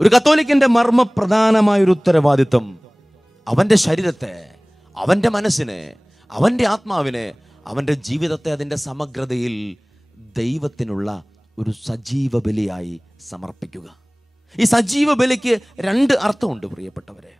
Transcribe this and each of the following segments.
ഒരു കത്തോലിക്കന്റെ മർമ്മപ്രധാനമായ ഒരു ഉത്തരവാദിത്വം അവന്റെ ശരീരത്തെ അവന്റെ മനസ്സിനെ അവന്റെ ആത്മാവിനെ അവന്റെ ജീവിതത്തെ അതിന്റെ സമഗ്രതയിൽ ദൈവത്തിനുള്ള ഒരു സജീവ ബലിയായി സമർപ്പിക്കുക. ഈ സജീവ ബലിക്ക് രണ്ട് അർത്ഥമുണ്ട് പ്രിയപ്പെട്ടവരെ.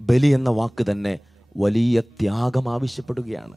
ബലി എന്ന വാക്ക് തന്നെ വലിയ ത്യാഗം ആവശ്യപ്പെടുകയാണ്.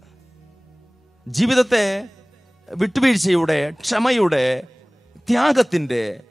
ജീവിതത്തെ വിട്ടുവീഴ്ചയുടെ ക്ഷമയുടെ ത്യാഗത്തിന്റെ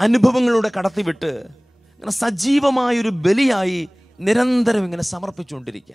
അനുഭവങ്ങളുടെ കടത്തിവിട്ട് ഇങ്ങനെ സജീവമായൊരു ബലിയായി നിരന്തരം ഇങ്ങനെ സമർപ്പിച്ചുകൊണ്ടിരിക്കുക.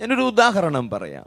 ഞാനൊരു ഉദാഹരണം പറയാം.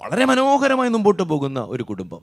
വളരെ മനോഹരമായി മുമ്പോട്ട് പോകുന്ന ഒരു കുടുംബം.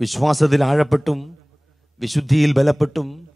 വിശ്വാസത്തിൽ ആഴപ്പെട്ടും വിശുദ്ധിയിൽ ബലപ്പെട്ടും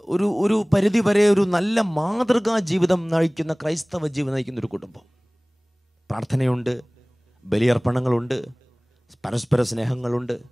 ഒരു ഒരു പരിധി വരെ ഒരു നല്ല മാതൃകാ ജീവിതം നയിക്കുന്ന ക്രൈസ്തവ ജീവിതം നയിക്കുന്ന ഒരു കുടുംബം. പ്രാർത്ഥനയുണ്ട് ബലിയർപ്പണങ്ങളുണ്ട് പരസ്പര സ്നേഹങ്ങളുണ്ട്.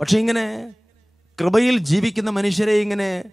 പക്ഷെ ഇങ്ങനെ കൃപയിൽ ജീവിക്കുന്ന മനുഷ്യരെ ഇങ്ങനെ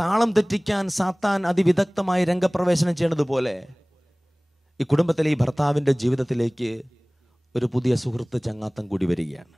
താളം തെറ്റിക്കാൻ സാത്താൻ അതിവിദഗ്ധമായി രംഗപ്രവേശനം ചെയ്യണതുപോലെ ഈ കുടുംബത്തിലെ ഈ ഭർത്താവിന്റെ ജീവിതത്തിലേക്ക് ഒരു പുതിയ സുഹൃത്ത് ചങ്ങാത്തം കൂടി വരികയാണ്.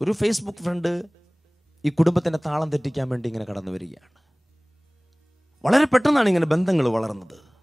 ഒരു ഫേസ്ബുക്ക് ഫ്രണ്ട് ഈ കുടുംബത്തിന്റെ താളം തെറ്റിക്കാൻ വേണ്ടി ഇങ്ങനെ കടന്നു വരികയാണ്. വളരെ പെട്ടെന്നാണ് ഇങ്ങനെ ബന്ധങ്ങൾ വളർന്നത്.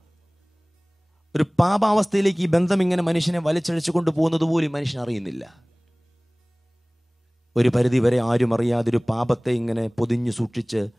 ഒരു പാപാവസ്ഥയിലേക്ക് ഈ ബന്ധം ഇങ്ങനെ മനുഷ്യനെ വലിച്ചഴിച്ചു കൊണ്ടുപോകുന്നത് പോലും മനുഷ്യൻ അറിയുന്നില്ല. ഒരു പരിധി വരെ ആരും അറിയാതെ ഒരു പാപത്തെ ഇങ്ങനെ പൊതിഞ്ഞു സൂക്ഷിച്ച്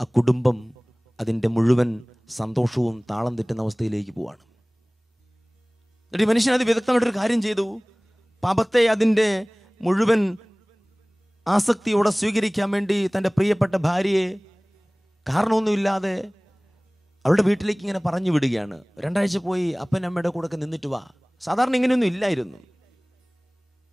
ആ കുടുംബം അതിന്റെ മുഴുവൻ സന്തോഷവും താളം തെറ്റുന്ന അവസ്ഥയിലേക്ക് പോവാണ്. എന്നിട്ട് മനുഷ്യൻ അത് വിദഗ്ധമായിട്ടൊരു കാര്യം ചെയ്തു. പാപത്തെ അതിന്റെ മുഴുവൻ ആസക്തിയോടെ സ്വീകരിക്കാൻ വേണ്ടി തന്റെ പ്രിയപ്പെട്ട ഭാര്യയെ കാരണമൊന്നുമില്ലാതെ അവളുടെ വീട്ടിലേക്ക് ഇങ്ങനെ പറഞ്ഞു വിടുകയാണ്. രണ്ടാഴ്ച പോയി അപ്പൻ അമ്മയുടെ കൂടെ ഒക്കെ നിന്നിട്ട് വാ. സാധാരണ ഇങ്ങനെയൊന്നും ഇല്ലായിരുന്നു.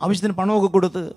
ആവശ്യത്തിന് പണമൊക്കെ കൊടുത്ത്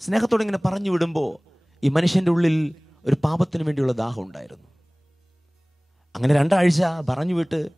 സ്നേഹത്തോടെ ഇങ്ങനെ പറഞ്ഞു വിടുമ്പോൾ ഈ മനുഷ്യന്റെ ഉള്ളിൽ ഒരു പാപത്തിന് വേണ്ടിയുള്ള ദാഹം ഉണ്ടായിരുന്നു. അങ്ങനെ രണ്ടാഴ്ച പറഞ്ഞു വിട്ട്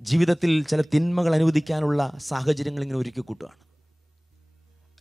ജീവിതത്തിൽ ചില തിന്മകൾ അനുവദിക്കാനുള്ള സാഹചര്യങ്ങൾ ഇങ്ങനെ ഒരുക്കി കൂട്ടുകയാണ്.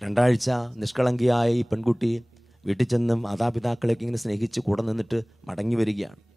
രണ്ടാഴ്ച നിഷ്കളങ്കിയായ ഈ പെൺകുട്ടി വീട്ടിൽ ചെന്നും മാതാപിതാക്കളെയൊക്കെ ഇങ്ങനെ സ്നേഹിച്ച് കൂടെ നിന്നിട്ട് മടങ്ങി വരികയാണ്.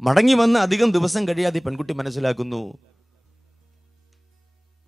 മടങ്ങി വന്ന് അധികം ദിവസം കഴിയാതെ പെൺകുട്ടി മനസ്സിലാക്കുന്നു.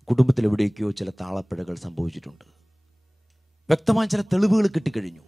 കുടുംബത്തിൽ എവിടേക്കോ ചില താളപ്പിഴകൾ സംഭവിച്ചിട്ടുണ്ട്. വ്യക്തമായ ചില തെളിവുകൾ കിട്ടിക്കഴിഞ്ഞു.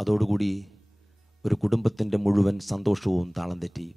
അതോടുകൂടി ഒരു കുടുംബത്തിന്റെ മുഴുവൻ സന്തോഷവും താളം തെറ്റി.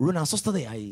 മുഴുവൻ അസ്വസ്ഥതയായി.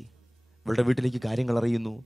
ഇവളുടെ വീട്ടിലേക്ക് കാര്യങ്ങൾ അറിയുന്നു.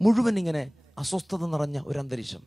മുഴുവൻ ഇങ്ങനെ അസ്വസ്ഥത നിറഞ്ഞ ഒരു അന്തരീക്ഷം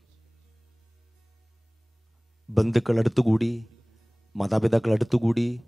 മാതാപിതാക്കൾ അടുത്തുകൂടി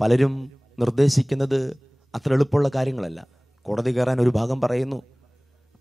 പലരും നിർദ്ദേശിക്കുന്നത് അത്ര എളുപ്പമുള്ള കാര്യങ്ങളല്ല. കോടതി കയറാൻ ഒരു ഭാഗം പറയുന്നു.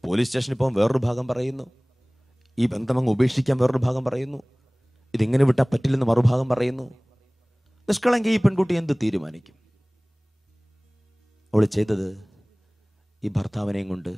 പോലീസ് സ്റ്റേഷനിൽ പോകാൻ വേറൊരു ഭാഗം പറയുന്നു. ഈ ബന്ധം അങ്ങ് ഉപേക്ഷിക്കാൻ വേറൊരു ഭാഗം പറയുന്നു. ഇതിങ്ങനെ വിട്ടാൽ പറ്റില്ലെന്ന് മറുഭാഗം പറയുന്നു. നിഷ്കളങ്കി ഈ പെൺകുട്ടി എന്ത് തീരുമാനിക്കും? അവൾ ചെയ്തത് ഈ ഭർത്താവിനെയും കൊണ്ട്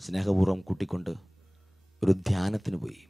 സ്നേഹപൂർവം കൂട്ടിക്കൊണ്ട് ഒരു ധ്യാനത്തിന് പോയി.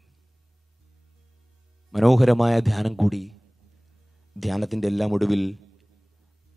മനോഹരമായ ധ്യാനം കൂടി ധ്യാനത്തിന്റെ എല്ലാം ഒടുവിൽ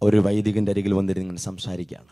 ഒരു വൈദികന്റെ അരികിൽ വന്നിരുന്ന് ഇങ്ങനെ സംസാരിക്കുകയാണ്.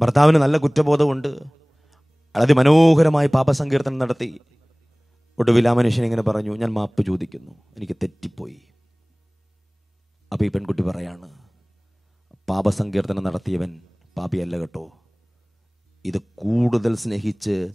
ഭർത്താവിന് നല്ല കുറ്റബോധമുണ്ട് വളരെ മനോഹരമായി പാപസങ്കീർത്തനം നടത്തി. ഒടുവിൽ ആ മനുഷ്യൻ ഇങ്ങനെ പറഞ്ഞു ഞാൻ മാപ്പ് ചോദിക്കുന്നു. എനിക്ക് തെറ്റിപ്പോയി. അപ്പോൾ ഈ പെൺകുട്ടി പറയാണ് പാപസങ്കീർത്തനം നടത്തിയവൻ പാപിയല്ല കേട്ടോ. ഇത് കൂടുതൽ സ്നേഹിച്ച്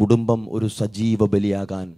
കുടുംബം ഒരു സജീവ ബലിയാകാൻ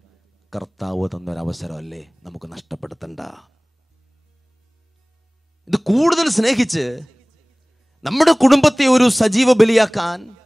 കർത്താവ് തന്നൊരവസരമല്ലേ? നമുക്ക് നഷ്ടപ്പെടുത്തണ്ട. ഇത് കൂടുതൽ സ്നേഹിച്ച് നമ്മുടെ കുടുംബത്തെ ഒരു സജീവ ബലിയാക്കാൻ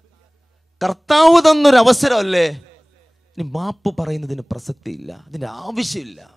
കർത്താവ് തന്നൊരു അവസരമല്ലേ? ഇനി മാപ്പ് പറയുന്നതിന് പ്രസക്തിയില്ല അതിന്റെ ആവശ്യമില്ല.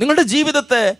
നിങ്ങളുടെ ജീവിതത്തെ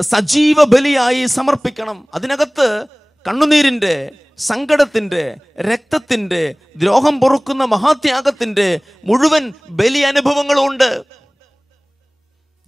സജീവ ബലിയായി സമർപ്പിക്കണം. അതിനകത്ത് കണ്ണുനീരിന്റെ സങ്കടത്തിന്റെ രക്തത്തിന്റെ ദ്രോഹം പൊറുക്കുന്ന മഹാത്യാഗത്തിന്റെ മുഴുവൻ ബലി അനുഭവങ്ങളും ഉണ്ട്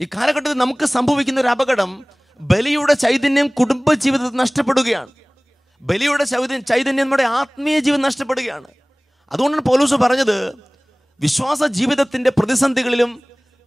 ഈ കാലഘട്ടത്തിൽ നമുക്ക് സംഭവിക്കുന്ന ഒരു അപകടം ബലിയുടെ ചൈതന്യം കുടുംബ ജീവിതത്തിൽ നഷ്ടപ്പെടുകയാണ്. ബലിയുടെ ചൈതന്യം ചൈതന്യം നമ്മുടെ ആത്മീയ ജീവിതം നഷ്ടപ്പെടുകയാണ്. അതുകൊണ്ടാണ് പോലൂസ് പറഞ്ഞത് വിശ്വാസ ജീവിതത്തിന്റെ പ്രതിസന്ധികളിലും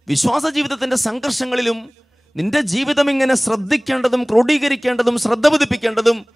വിശ്വാസ ജീവിതത്തിന്റെ സംഘർഷങ്ങളിലും നിന്റെ ജീവിതം ഇങ്ങനെ ശ്രദ്ധിക്കേണ്ടതും ക്രോഡീകരിക്കേണ്ടതും ശ്രദ്ധ പതിപ്പിക്കേണ്ടതും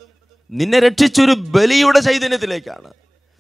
നിന്നെ രക്ഷിച്ചൊരു ബലിയുടെ ചൈതന്യത്തിലേക്കാണ്.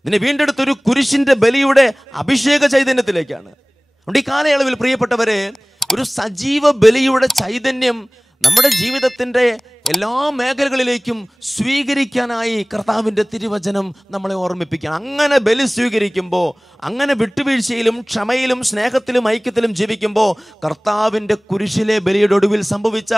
നിന്നെ വീണ്ടെടുത്തൊരു കുരിശിന്റെ ബലിയുടെ അഭിഷേക ചൈതന്യത്തിലേക്കാണ്. അതുകൊണ്ട് ഈ കാലയളവിൽ പ്രിയപ്പെട്ടവരെ ഒരു സജീവ ബലിയുടെ ചൈതന്യം നമ്മുടെ ജീവിതത്തിന്റെ എല്ലാ മേഖലകളിലേക്കും സ്വീകരിക്കാനായി കർത്താവിന്റെ തിരുവചനം നമ്മളെ ഓർമ്മിപ്പിക്കണം. അങ്ങനെ ബലി സ്വീകരിക്കുമ്പോൾ അങ്ങനെ വിട്ടുവീഴ്ചയിലും ക്ഷമയിലും സ്നേഹത്തിലും ഐക്യത്തിലും ജീവിക്കുമ്പോൾ കർത്താവിന്റെ കുരിശിലെ ബലിയുടെ ഒടുവിൽ സംഭവിച്ച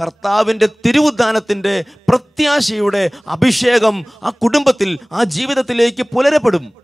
കർത്താവിന്റെ തിരുവുദ്ധാനത്തിന്റെ പ്രത്യാശയുടെ അഭിഷേകം ആ കുടുംബത്തിൽ ആ ജീവിതത്തിലേക്ക് പുലരപ്പെടും.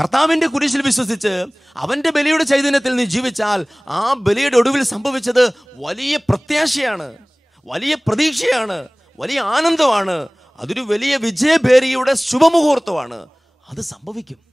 കർത്താവിന്റെ കുരിശിൽ വിശ്വസിച്ച് അവന്റെ ബലിയുടെ ചൈതന്യത്തിൽ നീ ജീവിച്ചാൽ ആ ബലിയുടെ ഒടുവിൽ സംഭവിച്ചത് വലിയ പ്രത്യാശയാണ് വലിയ പ്രതീക്ഷയാണ് വലിയ ആനന്ദമാണ് അതൊരു വലിയ വിജയഭേരിയുടെ ശുഭമുഹൂർത്തമാണ്. അത് സംഭവിക്കും.